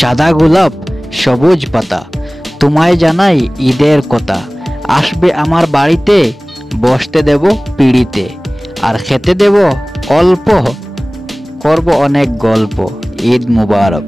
সাদা গোলাপ, সবুজ পাতা। তোমায় জানাই ঈদের কথা। আসবে আমার বাড়িতে, বসতে দেব পিড়িতে। আর খেতে দেব অল্প, করব অনেক গল্প। ঈদ মুবারক।